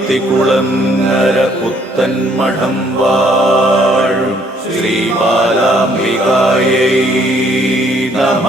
അത്തിക്കുളങ്ങര പുത്തൻ മഠം വാഴും ശ്രീബാലാംബികായൈ നമ.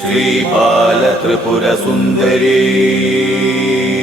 ശ്രീബാലത്രിപുരസുന്ദരീ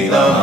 നമ.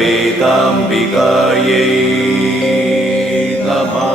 ശ്രീബാലവേദാംബികായൈ नमः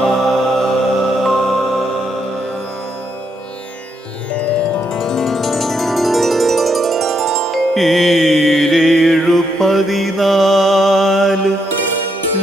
ഈരേഴു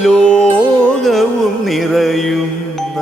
ലോകവും നിറയുന്ന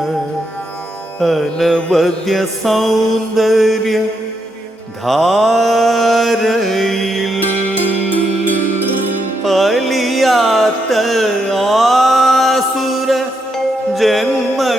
അനവധ്യ സൗന്ദര്യ ധാരയിൽ അലിയാത്ത ആസുര ജന്മങ്ങളുണ്ടോ?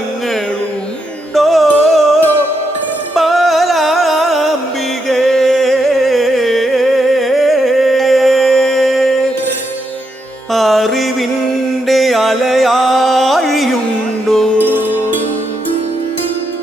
അറിവിന്റെ അലയാഴിയുണ്ടോ?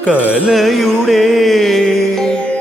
കലയുടെ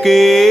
കേദാരമുണ്ടോ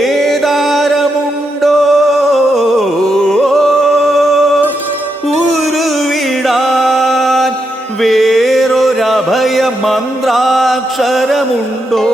മന്ത്രാക്ഷരമുണ്ടോ?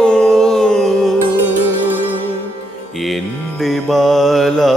എന്റെ ബാലാംബികേ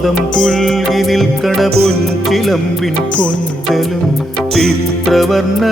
പിഞ്ചുപാദം പുൽകി നിൽക്കണ പൊൻചിലമ്പിൻ കൊഞ്ചലും ചിത്രവർണ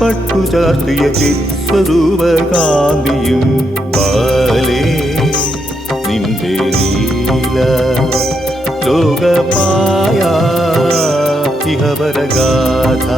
പട്ടുചാർത്തിയ ചിത്സ്വരൂപകാന്തിയും പാലേ നിന്റെ നീല ലോകമായ ഇഹവരഗാഥ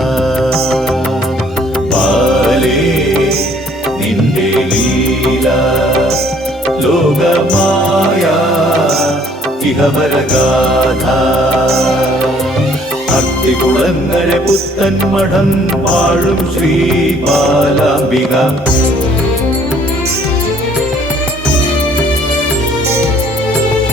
പാലേ നിന്റെ ലീല ലോകമായ ഇഹവരഗാഥ അർത്തികുളങ്ങര പുത്തൻ മഠം വാഴും ശ്രീ ബാലാംബിക.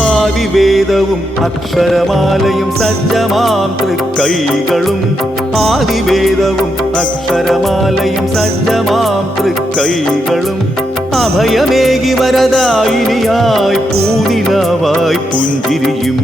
ആദിവേദവും അക്ഷരമാലയും സജ്ജമാം തൃക്കൈകളും. ആദിവേദവും അക്ഷരമാലയും സജ്ജമാം തൃക്കൈകളും. അഭയമേകി വരദായിനിയായി പൂനിലാവായി പുഞ്ചിരിയും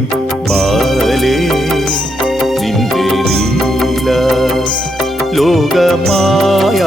ബാലേ. നിന്റെ ലീല ലോകമായ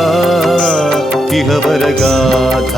ഇഹവരഗാഥ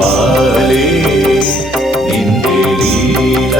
ബാലേ നിന്റെ ലീല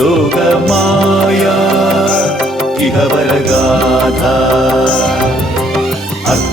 ലോകമായ ഇഹവരഗാഥ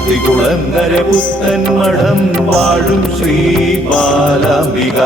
അത്തികുളങ്ങര പുത്തൻ മഠം വാഴും ശ്രീ ബാലാംബിക